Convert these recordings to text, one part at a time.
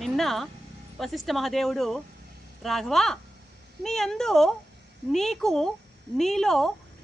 నిన్న వశిష్ఠ మహాదేవుడు రాఘవ నీ అందు నీకు నీలో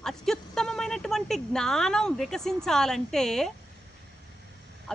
అత్యుత్తమమైనటువంటి జ్ఞానం వికసించాలంటే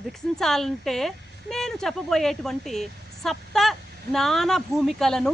వికసించాలంటే నేను చెప్పబోయేటువంటి సప్త జ్ఞాన భూమికలను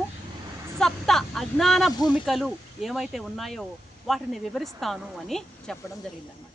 సప్త అజ్ఞాన భూమికలు ఏమైతే ఉన్నాయో వాటిని వివరిస్తాను అని చెప్పడం జరిగిందనమాట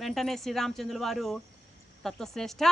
వెంటనే శ్రీరామచంద్రుల వారు తత్వశ్రేష్ఠ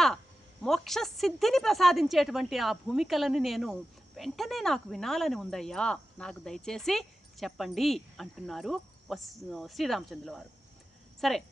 మోక్ష సిద్ధిని ప్రసాదించేటువంటి ఆ భూమికలను నేను వెంటనే నాకు వినాలని ఉందయ్యా. నాకు దయచేసి చెప్పండి అంటున్నారు వస్- శ్రీరామచంద్రుల వారు. సరే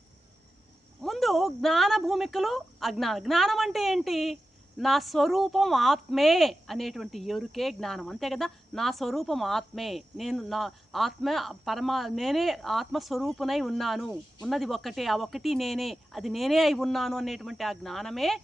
ముందు జ్ఞాన భూమికలు అజ్ఞాన జ్ఞానం అంటే ఏంటి? నా స్వరూపం ఆత్మే అనేటువంటి ఎరుకే జ్ఞానం. అంతే కదా? నా స్వరూపం ఆత్మే. నేను నా ఆత్మ పరమా నేనే ఆత్మస్వరూపునై ఉన్నాను. ఉన్నది ఒక్కటే ఆ ఒక్కటి నేనే అది నేనే అయి ఉన్నాను అనేటువంటి ఆ జ్ఞానమే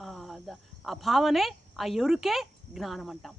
ఆ భావనే ఆ ఎరుకే జ్ఞానం అంటాం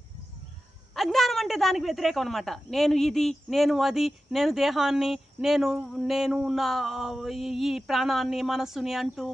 అజ్ఞానం అంటే దానికి వ్యతిరేకం అనమాట నేను ఇది నేను అది నేను దేహాన్ని నేను నేను నా ఈ- ప్రాణాన్ని మనస్సుని అంటూ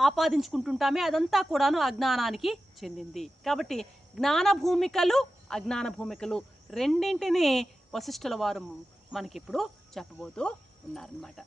ఆపాదించుకుంటుంటామే అదంతా కూడాను అజ్ఞానానికి చెందింది. కాబట్టి జ్ఞాన భూమికలు అజ్ఞాన భూమికలు రెండింటిని వశిష్ఠుల వారు మనకిప్పుడు చెప్పబోతూ ఉన్నారనమాట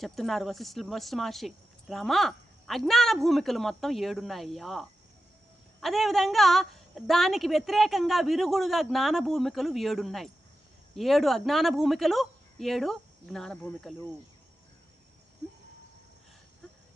చెప్తున్నారు వశిష్ఠులు వశిష్ఠ మహర్షి. రామా అజ్ఞాన భూమికలు మొత్తం ఏడున్నాయ్యా. అదేవిధంగా దానికి వ్యతిరేకంగా విరుగుడుగా జ్ఞాన భూమికలు ఏడున్నాయి. ఏడు అజ్ఞాన భూమికలు ఏడు జ్ఞాన భూమికలు.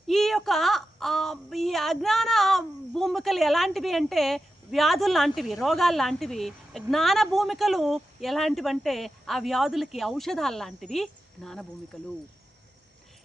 ఈ యొక్క ఈ అజ్ఞాన భూమికలు ఎలాంటివి అంటే వ్యాధులు లాంటివి రోగాలు లాంటివి జ్ఞాన భూమికలు ఎలాంటివి అంటే ఆ వ్యాధులకి ఔషధాలు లాంటివి జ్ఞాన భూమికలు.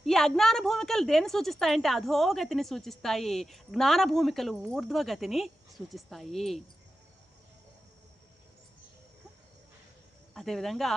ఈ అజ్ఞాన భూమికలు దేన్ని సూచిస్తాయంటే అధోగతిని సూచిస్తాయి. జ్ఞాన భూమికలు ఊర్ధ్వగతిని సూచిస్తాయి. అదేవిధంగా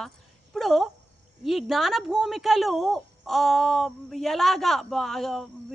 ఇప్పుడు ఈ జ్ఞాన భూమికలు ఎలాగా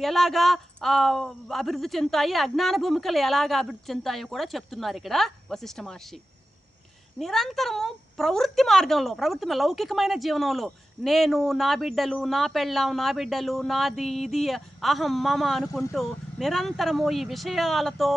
ఎలాగా అభివృద్ధి చెందుతాయి అజ్ఞాన భూమికలు ఎలాగా అభివృద్ధి చెందుతాయో కూడా చెప్తున్నారు ఇక్కడ వశిష్ఠ మహర్షి. నిరంతరము ప్రవృత్తి మార్గంలో ప్రవృత్తి లౌకికమైన జీవనంలో నేను నా బిడ్డలు నా పెళ్ళాం నా బిడ్డలు నాది ఇది అహం మమ అనుకుంటూ నిరంతరము ఈ విషయాలతో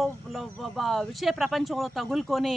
విషయ ప్రపంచంలో తగులుకొని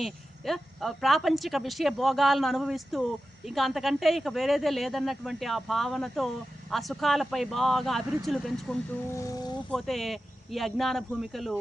ప్రాపంచిక విషయ భోగాలను అనుభవిస్తూ ఇంకా అంతకంటే ఇక వేరేదే లేదన్నటువంటి ఆ భావనతో ఆ సుఖాలపై బాగా అభిరుచులు పెంచుకుంటూ పోతే ఈ అజ్ఞాన భూమికలు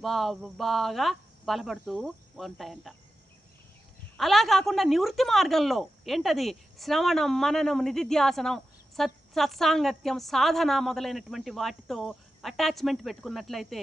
బా బాగా బలపడుతూ ఉంటాయంట. అలా కాకుండా నివృత్తి మార్గంలో ఏంటది? శ్రవణం మననం నిధిధ్యాసనం సత్ సత్సాంగత్యం సాధన మొదలైనటువంటి వాటితో అటాచ్మెంట్ పెట్టుకున్నట్లయితే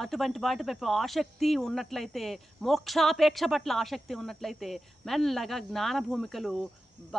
అటువంటి వాటిపై ఆసక్తి ఉన్నట్లయితే మోక్షాపేక్ష పట్ల ఆసక్తి ఉన్నట్లయితే మెల్లగా జ్ఞాన భూమికలు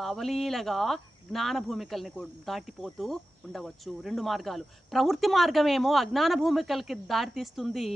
అవలీలగా జ్ఞాన భూమికల్ని దాటిపోతూ ఉండవచ్చు. రెండు మార్గాలు. ప్రవృత్తి మార్గమేమో అజ్ఞాన భూమికలకి దారితీస్తుంది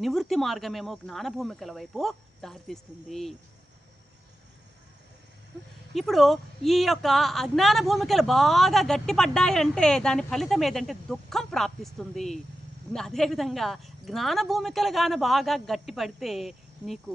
నివృత్తి మార్గమేమో జ్ఞాన భూమికల వైపు దారితీస్తుంది. ఇప్పుడు ఈ యొక్క అజ్ఞాన భూమికలు బాగా గట్టిపడ్డాయంటే దాని ఫలితం ఏదంటే దుఃఖం ప్రాప్తిస్తుంది. అదేవిధంగా జ్ఞాన భూమికలు గాన బాగా గట్టిపడితే నీకు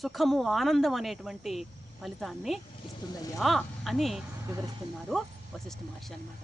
సుఖము ఆనందం అనేటువంటి ఫలితాన్ని ఇస్తుందయ్యా అని వివరిస్తున్నారు వశిష్ఠ మహర్షి అన్నమాట.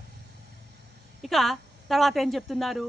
ఇక తర్వాత ఏం చెప్తున్నారు?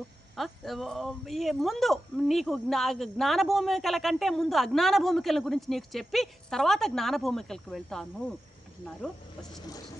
ముందు నీకు జ్ఞా జ్ఞాన భూమికల కంటే ముందు అజ్ఞాన భూమికల గురించి నీకు చెప్పి తర్వాత జ్ఞాన భూమికలకు వెళ్తాను అంటున్నారు వశిష్ఠ మహర్షి.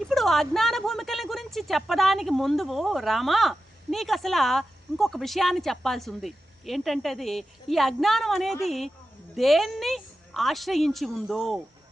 ఇప్పుడు అజ్ఞాన భూమికల గురించి చెప్పడానికి ముందు రామా నీకు అసలు ఇంకొక విషయాన్ని చెప్పాల్సి ఉంది. ఏంటంటే అది ఈ అజ్ఞానం అనేది దేన్ని ఆశ్రయించి ఉందో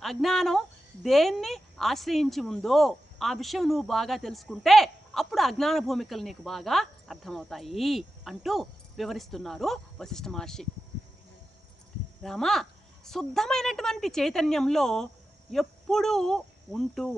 అజ్ఞానం దేన్ని ఆశ్రయించి ఉందో ఆ విషయం నువ్వు బాగా తెలుసుకుంటే అప్పుడు అజ్ఞాన భూమికలు నీకు బాగా అర్థమవుతాయి అంటూ వివరిస్తున్నారు వశిష్ఠ మహర్షి. రామా శుద్ధమైనటువంటి చైతన్యంలో ఎప్పుడూ ఉంటూ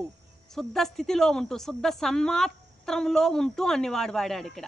శుద్ధ స్థితిలో ఉంటూ శుద్ధ సన్మాత్రంలో ఉంటూ అన్ని వాడు వాడాడు ఇక్కడ.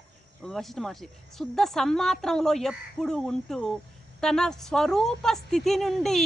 వశిష్ఠ మహర్షి శుద్ధ సన్మాత్రంలో ఎప్పుడు ఉంటూ తన స్వరూప స్థితి నుండి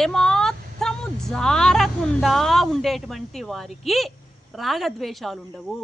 ఏమాత్రము జారకుండా ఉండేటువంటి వారికి రాగద్వేషాలు ఉండవు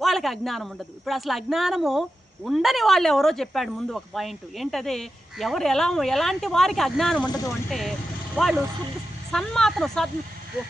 వాళ్ళకి అజ్ఞానం ఉండదు. ఇప్పుడు అసలు అజ్ఞానము ఉండని వాళ్ళు ఎవరో చెప్పాడు ముందు ఒక పాయింట్. ఏంటది? ఎవరు ఎలా ఎలాంటి వారికి అజ్ఞానం ఉండదు అంటే వాళ్ళు శుద్ధ సన్మాత్రం సద్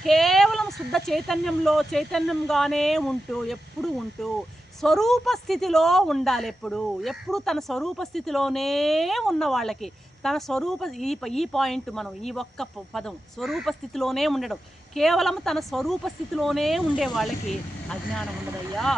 కేవలం శుద్ధ చైతన్యంలో చైతన్యంగానే ఉంటూ ఎప్పుడు ఉంటూ స్వరూప స్థితిలో ఉండాలి ఎప్పుడు. ఎప్పుడు తన స్వరూప స్థితిలోనే ఉన్న వాళ్ళకి తన స్వరూప ఈ ఈ పాయింట్ మనం ఈ ఒక్క ప- పదం స్వరూప స్థితిలోనే ఉండడం. కేవలం తన స్వరూప స్థితిలోనే ఉండే వాళ్ళకి అజ్ఞానం ఉండదయ్యా.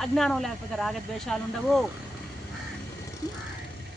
అజ్ఞానం లేకపోతే రాగద్వేషాలు ఉండవు.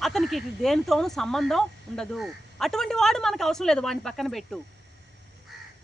అతనికి దేనితోనూ సంబంధం ఉండదు. అటువంటి వాడు మనకు అవసరం లేదు. వాడిని పక్కన పెట్టు.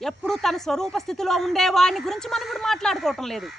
ఎప్పుడు తన స్వరూప స్థితిలో ఉండే వాడిని గురించి మనం ఇప్పుడు మాట్లాడుకోవటం లేదు.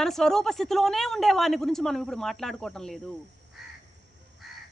తన స్వరూప స్థితిలోనే ఉండేవాడిని గురించి మనం ఇప్పుడు మాట్లాడుకోవటం లేదు.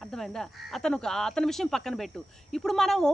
అర్థమైందా? అతను అతని విషయం పక్కన పెట్టు. ఇప్పుడు మనము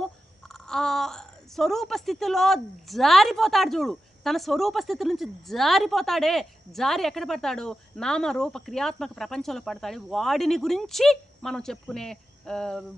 స్వరూప స్థితిలో జారిపోతాడు చూడు. తన స్వరూప స్థితి నుంచి జారిపోతాడే. జారి ఎక్కడ పడతాడు? నామ రూప క్రియాత్మక ప్రపంచంలో పడతాడు. వాడిని గురించి మనం చెప్పుకునే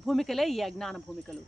భూమికలే ఈ అజ్ఞాన భూమికలు.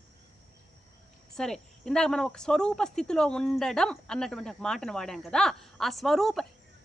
సరే ఇందాక మనం ఒక స్వరూప స్థితిలో ఉండడం అన్నటువంటి ఒక మాటను వాడాం కదా. ఆ స్వరూప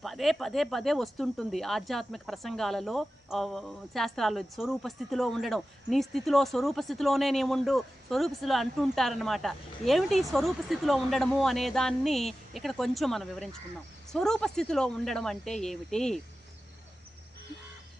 పదే పదే పదే వస్తుంటుంది ఆధ్యాత్మిక ప్రసంగాలలో శాస్త్రాలు శాస్త్రాల్లో స్వరూప స్థితిలో ఉండడం. నీ స్థితిలో స్వరూప స్థితిలోనే నీ ఉండు స్వరూప స్థితిలో అంటుంటారనమాట ఏమిటి స్వరూప స్థితిలో ఉండడము అనే దాన్ని ఇక్కడ కొంచెం మనం వివరించుకుందాం. స్వరూప స్థితిలో ఉండడం అంటే ఏమిటి?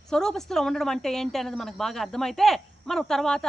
స్వరూప స్థితిలో ఉండడం అంటే ఏంటి అనేది మనకు బాగా అర్థమైతే మనం తర్వాత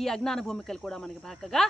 ఈ అజ్ఞాన భూమికలు కూడా మనకి బాగా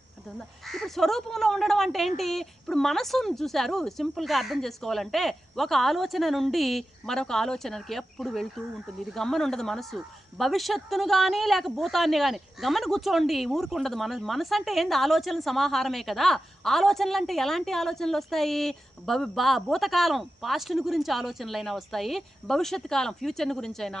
అర్థం ఇప్పుడు స్వరూపంలో ఉండడం అంటే ఏంటి? ఇప్పుడు మనస్సును చూశారు సింపుల్గా అర్థం చేసుకోవాలంటే ఒక ఆలోచన నుండి మరొక ఆలోచనకి ఎప్పుడు వెళ్తూ ఉంటుంది. ఇది గమ్మన ఉండదు మనసు. భవిష్యత్తును కానీ లేక భూతాన్ని కానీ గమ్మన కూర్చోండి ఊరుకుండదు మన మనసు అంటే ఏంది? ఆలోచనల సమాహారమే కదా. ఆలోచనలు అంటే ఎలాంటి ఆలోచనలు వస్తాయి? భవి భూతకాలం పాస్ట్ని గురించి ఆలోచనలైనా వస్తాయి. భవిష్యత్ కాలం ఫ్యూచర్ని గురించి అయినా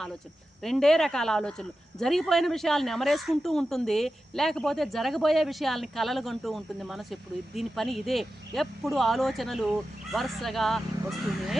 ఆలోచన రెండే రకాల ఆలోచనలు. జరిగిపోయిన విషయాలను ఎమరేసుకుంటూ ఉంటుంది లేకపోతే జరగబోయే విషయాల్ని కలలుగంటూ ఉంటుంది మనసు ఎప్పుడు. దీని పని ఇదే. ఎప్పుడు ఆలోచనలు వరుసగా వస్తూనే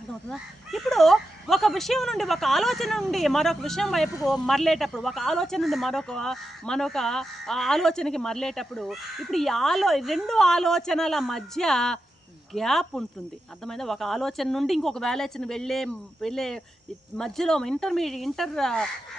అర్థమవుతుందా? ఇప్పుడు ఒక విషయం నుండి ఒక ఆలోచన నుండి మరొక విషయం వైపుకు మరలేటప్పుడు ఒక ఆలోచన నుండి మరొక మరొక ఆ ఆలోచనకి మరలేటప్పుడు ఇప్పుడు ఈ ఆలో రెండు ఆలోచనల మధ్య గ్యాప్ ఉంటుంది. అర్థమైందా? ఒక ఆలోచన నుండి ఇంకొక ఆలోచన వెళ్ళే వెళ్ళే మధ్యలో ఇంటర్మీడియట్ ఇంటర్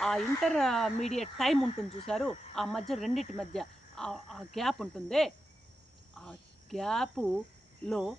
ఆ ఇంటర్మీడియట్ టైం ఉంటుంది చూసారు ఆ మధ్య రెండింటి మధ్య ఆ- గ్యాప్ ఉంటుందే. ఆ గ్యాపులో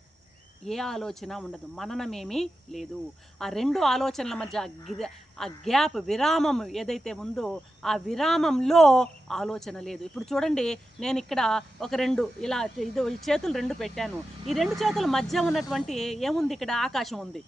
ఏ ఆలోచన ఉండదు. మననమేమీ లేదు. ఆ రెండు ఆలోచనల మధ్య ఆ గ్యాప్ విరామం ఏదైతే ఉందో ఆ విరామంలో ఆలోచన లేదు. ఇప్పుడు చూడండి నేను ఇక్కడ ఒక రెండు ఇలా ఇది ఈ చేతులు రెండు పెట్టాను. ఈ రెండు చేతుల మధ్య ఉన్నటువంటి ఏముంది? ఇక్కడ ఆకాశం ఉంది.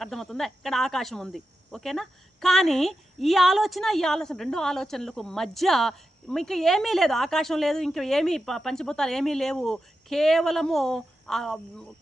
అర్థమవుతుందా? ఇక్కడ ఆకాశం ఉంది. ఓకేనా? కానీ ఈ ఆలోచన ఈ ఆలోచన రెండు ఆలోచనలకు మధ్య ఇంకా ఏమీ లేదు. ఆకాశం లేదు ఇంకా ఏమీ పంచభూతాలు ఏమీ లేవు. కేవలము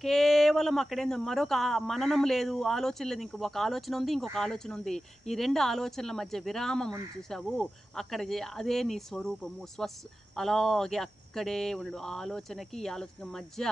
కేవలం అక్కడేందో మరొక మననం లేదు ఆలోచన లేదు. ఇంకొక ఒక ఆలోచన ఉంది ఇంకొక ఆలోచన ఉంది. ఈ రెండు ఆలోచనల మధ్య విరామం ఉంది చూసావు? అక్కడ అదే నీ స్వరూపము. స్వస్ అలాగే అక్కడే ఉండడు ఆలోచనకి ఈ ఆలోచన మధ్య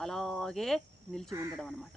అలాగే నిలిచి ఉండడం అనమాట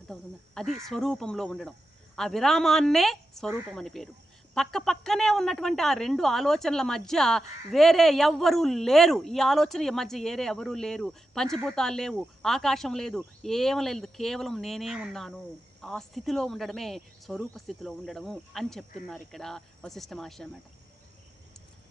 అర్థమవుతుందా? అది స్వరూపంలో ఉండడం. ఆ విరామాన్నే స్వరూపం అని పేరు. పక్క పక్కనే ఉన్నటువంటి ఆ రెండు ఆలోచనల మధ్య వేరే ఎవ్వరూ లేరు. ఈ ఆలోచన మధ్య వేరే ఎవరూ లేరు. పంచభూతాలు లేవు. ఆకాశం లేదు. ఏం లేదు. కేవలం నేనే ఉన్నాను. ఆ స్థితిలో ఉండడమే స్వరూప స్థితిలో ఉండడము అని చెప్తున్నారు ఇక్కడ వశిష్ఠ మహర్షి అన్నమాట.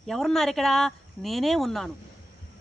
ఎవరున్నారు ఇక్కడ? నేనే ఉన్నాను.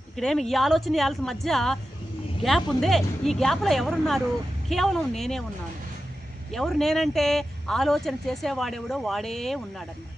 ఇక్కడేమి ఈ ఆలోచన ఈ ఆలోచన మధ్య గ్యాప్ ఉందే. ఈ గ్యాప్లో ఎవరున్నారు? కేవలం నేనే ఉన్నాను. ఎవరు నేనంటే ఆలోచన చేసేవాడెవడో వాడే ఉన్నాడన్నమాట.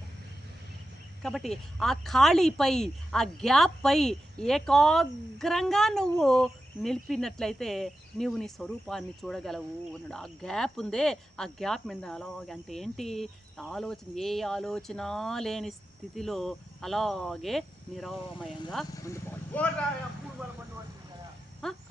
కాబట్టి ఆ ఖాళీపై ఆ గ్యాప్పై ఏకాగ్రంగా నువ్వు నిలిపినట్లయితే నీవు నీ స్వరూపాన్ని చూడగలవు అన్నాడు. ఆ గ్యాప్ ఉందే ఆ గ్యాప్ మీద అలాగే అంటే ఏంటి? ఆలోచన ఏ ఆలోచన లేని స్థితిలో అలాగే నిరామయంగా ఉండిపోవాలి.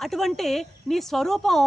అటువంటి నీ స్వరూపం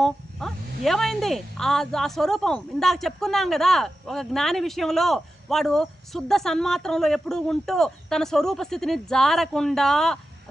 ఏమైంది? ఆ ఆ స్వరూపం ఇందాక చెప్పుకున్నాం కదా ఒక జ్ఞాని విషయంలో వాడు శుద్ధ సన్మాత్రంలో ఎప్పుడూ ఉంటూ తన స్వరూప స్థితిని జారకుండా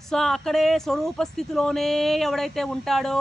సో అక్కడే స్వరూప స్థితిలోనే ఎవడైతే ఉంటాడో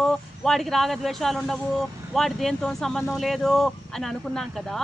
వాడికి రాగద్వేషాలు ఉండవు వాడి దేంతో సంబంధం లేదు అని అనుకున్నాం కదా.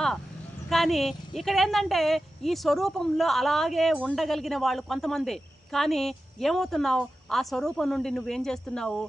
కానీ ఇక్కడ ఏంటంటే ఈ స్వరూపంలో అలాగే ఉండగలిగిన వాళ్ళు కొంతమంది. కానీ ఏమవుతున్నావు? ఆ స్వరూపం నుండి నువ్వేం చేస్తున్నావు?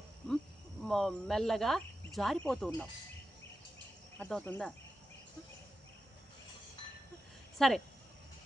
మెల్లగా జారిపోతూ ఉన్నాం. అర్థమవుతుందా? సరే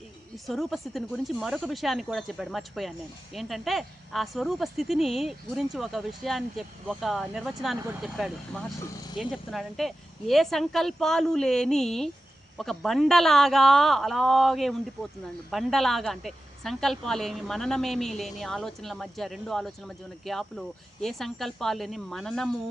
ఈ- ఈ స్వరూప స్థితిని గురించి మరొక విషయాన్ని కూడా చెప్పాడు మర్చిపోయాను నేను. ఏంటంటే ఆ స్వరూప స్థితిని గురించి ఒక విషయాన్ని చెప్ ఒక నిర్వచనాన్ని కూడా చెప్పాడు మహర్షి. ఏం చెప్తున్నాడంటే ఏ సంకల్పాలు లేని ఒక బండలాగా అలాగే ఉండిపోతుందండి. బండలాగా అంటే సంకల్పాలేమి మననమేమీ లేని ఆలోచనల మధ్య రెండు ఆలోచనల మధ్య ఉన్న గ్యాప్లో ఏ సంకల్పాలు లేని మననము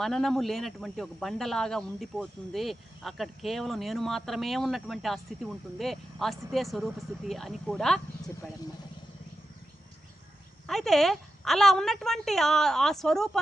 మననము లేనటువంటి ఒక బండలాగా ఉండిపోతుంది. అక్కడ కేవలం నేను మాత్రమే ఉన్నటువంటి ఆ స్థితి ఉంటుంది. ఆ స్థితే స్వరూప స్థితి అని కూడా చెప్పాడనమాట అయితే అలా ఉన్నటువంటి ఆ ఆ స్వరూప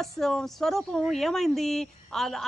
స్వరూపం ఏమైంది?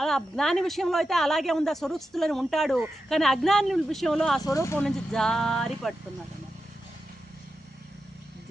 అలా జ్ఞాని విషయంలో అయితే అలాగే ఉంది. ఆ స్వరూప స్థితిలోనే ఉంటాడు. కానీ అజ్ఞాని విషయంలో ఆ స్వరూపం నుంచి జారి పడుతున్నాడు అన్నమాట.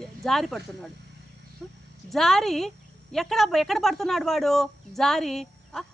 జారి పడుతున్నాడు. జారి ఎక్కడ ఎక్కడ పడుతున్నాడు వాడు? జారి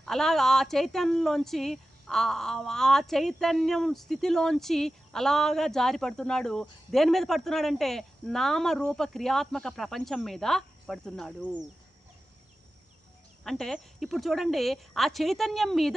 అలా ఆ చైతన్యంలోంచి ఆ- చైతన్యం స్థితిలోంచి అలాగా జారి పడుతున్నాడు. దేని మీద పడుతున్నాడంటే నామరూప క్రియాత్మక ప్రపంచం మీద పడుతున్నాడు. అంటే ఇప్పుడు చూడండి ఆ చైతన్యం మీద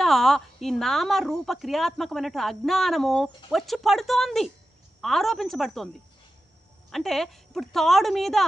ఈ నామరూప క్రియాత్మకమైనటువంటి అజ్ఞానము వచ్చి పడుతోంది ఆరోపించబడుతోంది. అంటే ఇప్పుడు తాడు మీద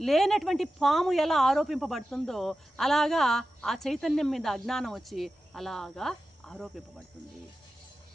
లేనటువంటి పాము ఎలా ఆరోపింపబడుతుందో అలాగా ఆ చైతన్యం మీద అజ్ఞానం వచ్చి అలాగా ఆరోపింపబడుతుంది.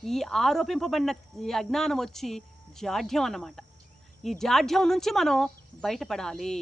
ఈ ఆరోపింపబడిన ఈ అజ్ఞానం వచ్చి జాడ్యం అన్నమాట. ఈ జాడ్యం నుంచి మనం బయటపడాలి.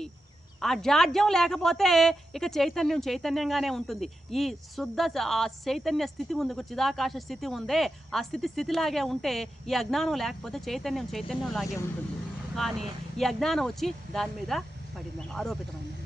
ఆ జాడ్యం లేకపోతే ఇక చైతన్యం చైతన్యంగానే ఉంటుంది. ఈ శుద్ధ ఆ చైతన్య స్థితి ఉంది ఒక చిదాకాశ స్థితి ఉందే ఆ స్థితి స్థితిలాగే ఉంటే ఈ అజ్ఞానం లేకపోతే చైతన్యం చైతన్యం లాగే ఉంటుంది. కానీ ఈ అజ్ఞానం వచ్చి దాని మీద పడిందని ఆరోపితమైనది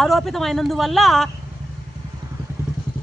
ఆరోపితమైనందువల్ల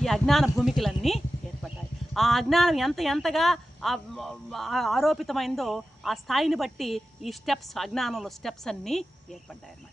ఈ అజ్ఞాన భూమికలన్నీ ఏర్పడ్డాయి. ఆ అజ్ఞానం ఎంత ఎంతగా ఆరోపితమైందో ఆ స్థాయిని బట్టి ఈ స్టెప్స్ అజ్ఞానంలో స్టెప్స్ అన్నీ ఏర్పడ్డాయి అన్నమాట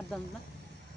అర్థమవుతుందా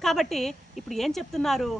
కాబట్టి ఇప్పుడు ఏం చెప్తున్నారు?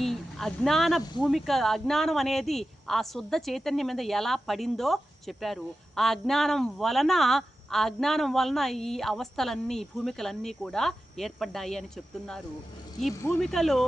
ఈ అజ్ఞాన భూమిక అజ్ఞానం అనేది ఆ శుద్ధ చైతన్యం మీద ఎలా పడిందో చెప్పారు. ఆ అజ్ఞానం వలన ఆ అజ్ఞానం వలన ఈ అవస్థలన్నీ భూమికలన్నీ కూడా ఏర్పడ్డాయి అని చెప్తున్నారు. ఈ భూమికలు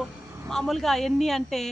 మామూలుగా ఎన్ని అంటే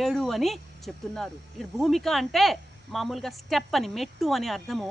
ఏడు అని చెప్తున్నారు. ఇక్కడ భూమిక అంటే మామూలుగా స్టెప్ అని మెట్టు అని అర్థము.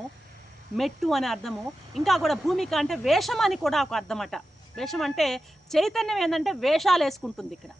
మెట్టు అని అర్థము. ఇంకా కూడా భూమిక అంటే వేషం అని కూడా ఒక అర్థమట. వేషం అంటే చైతన్యం ఏంటంటే వేషాలు వేసుకుంటుంది ఇక్కడ.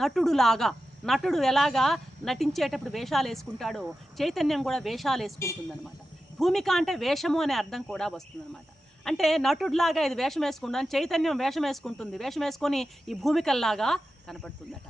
నటుడు లాగా నటుడు ఎలాగా నటించేటప్పుడు వేషాలు వేసుకుంటాడో చైతన్యం కూడా వేషాలు వేసుకుంటుందన్నమాట. భూమిక అంటే వేషము అనే అర్థం కూడా వస్తుందన్నమాట. అంటే నటుడిలాగా ఇది వేషం వేసుకుంటాను చైతన్యం వేషం వేసుకుంటుంది. వేషం వేసుకొని ఈ భూమికల్లాగా కనపడుతుందట.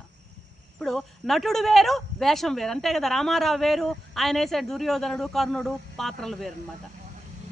ఇప్పుడు నటుడు వేరు వేషం వేరు. అంతే కదా రామారావు వేరు ఆయన వేసే దుర్యోధనుడు కర్ణుడు పాత్రలు వేరు అనమాట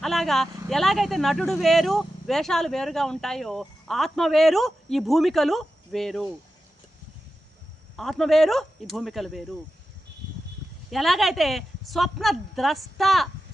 అలాగా ఎలాగైతే నటుడు వేరు వేషాలు వేరుగా ఉంటాయో ఆత్మ వేరు ఈ భూమికలు వేరు. ఆత్మ వేరు ఈ భూమికలు వేరు. ఎలాగైతే స్వప్న ద్రష్ట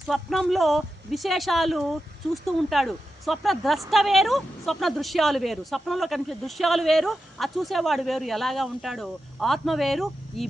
స్వప్నంలో విశేషాలు చూస్తూ ఉంటాడు స్వప్న ద్రష్ట వేరు స్వప్న దృశ్యాలు వేరు. స్వప్నంలో కనిపించే దృశ్యాలు వేరు ఆ చూసేవాడు వేరు ఎలాగా ఉంటాడో ఆత్మ వేరు ఈ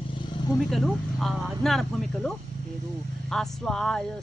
భూమికలు ఆ అజ్ఞాన భూమికలు వేరు. ఆ స్వ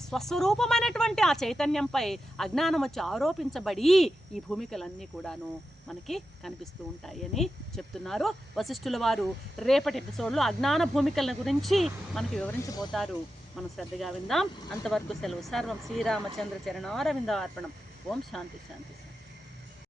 స్వస్వరూపమైనటువంటి ఆ చైతన్యంపై అజ్ఞానం వచ్చి ఆరోపించబడి ఈ భూమికలన్నీ కూడాను మనకి కనిపిస్తూ ఉంటాయని చెప్తున్నారు. వశిష్ఠుల వారు రేపటి ఎపిసోడ్లో అజ్ఞాన భూమికల గురించి మనకి వివరించబోతారు. మనం శ్రద్ధగా విందాం. అంతవరకు సెలవు. సర్వం శ్రీరామచంద్ర చరణారవింద అర్పణం ఓం శాంతి శాంతి.